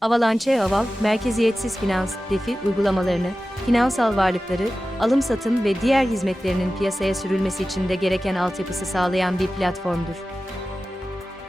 Avalanche Aval, merkeziyetsiz finans, DeFi uygulamalarını, finansal varlıkları, alım-satım ve diğer hizmetlerinin piyasaya sürülmesi için de gereken altyapısı sağlayan bir platformdur.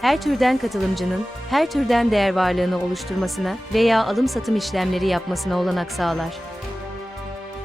Her türden katılımcının, her türden değer varlığını oluşturmasına veya alım-satım işlemleri yapmasına olanak sağlar.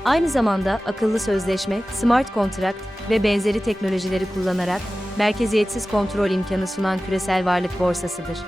Aynı zamanda akıllı sözleşme, smart contract ve benzeri teknolojileri kullanarak merkeziyetsiz kontrol imkanı sunan küresel varlık borsasıdır.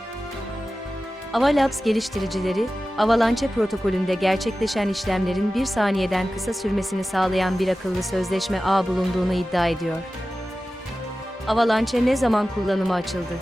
Avalabs geliştiricileri, Avalanche protokolünde gerçekleşen işlemlerin bir saniyeden kısa sürmesini sağlayan bir akıllı sözleşme ağı bulunduğunu iddia ediyor. Avalanche ne zaman kullanıma açıldı?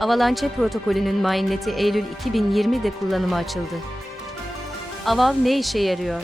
Avalanche protokolünün mainneti Eylül 2020'de kullanıma açıldı. Avav ne işe yarıyor?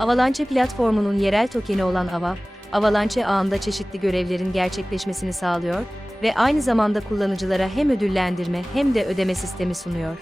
Avalanche platformunun yerel tokeni olan Avav, Avalanche ağında çeşitli görevlerin gerçekleşmesini sağlıyor ve aynı zamanda kullanıcılara hem ödüllendirme hem de ödeme sistemi sunuyor.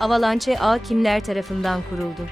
Avalanche ağ kimler tarafından kuruldu?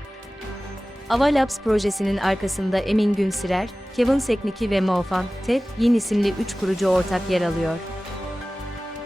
Avalabs projesinin arkasında Emin Günsirer, Kevin Sekniki ve Maofan, Ted Yin isimli üç kurucu ortak yer alıyor.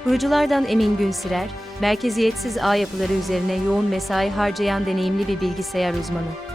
Kuruculardan Emin Günsirer, merkeziyetsiz ağ yapıları üzerine yoğun mesai harcayan deneyimli bir bilgisayar uzmanı.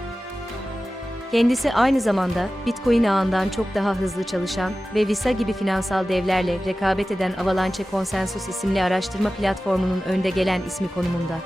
Kendisi aynı zamanda Bitcoin ağından çok daha hızlı çalışan ve Visa gibi finansal devlerle rekabet eden Avalanche Consensus isimli araştırma platformunun önde gelen ismi konumunda.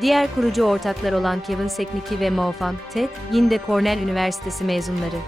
Diğer kurucu ortaklar olan Kevin Sekniki ve Maofan, Ted, Yin de Cornell Üniversitesi mezunları.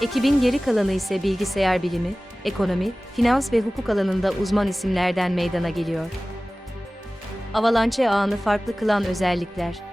Ekibin geri kalanı ise bilgisayar bilimi, ekonomi, finans ve hukuk alanında uzman isimlerden meydana geliyor. Avalanche ağını farklı kılan özellikler.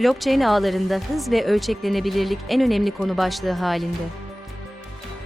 Blockchain ağlarında hız ve ölçeklenebilirlik en önemli konu başlığı halinde.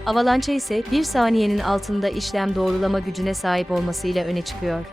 Avalanche ise bir saniyenin altında işlem doğrulama gücüne sahip olmasıyla öne çıkıyor.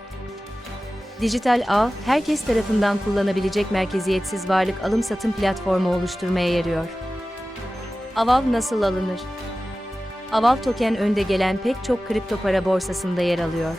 Dijital ağ, herkes tarafından kullanabilecek merkeziyetsiz varlık alım-satım platformu oluşturmaya yarıyor. Avav nasıl alınır? Avav token önde gelen pek çok kripto para borsasında yer alıyor.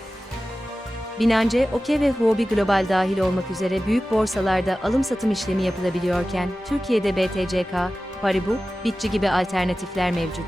Binance, Oke ve Huobi Global dahil olmak üzere büyük borsalarda alım-satım işlemi yapılabiliyorken, Türkiye'de BTCK, Paribu, Bitçi gibi alternatifler mevcut.